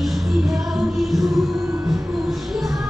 你是一瓢泥土不是海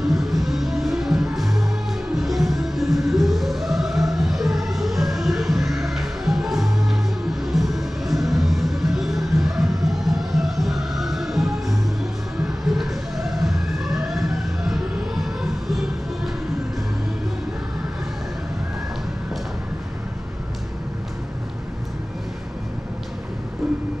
Obrigado.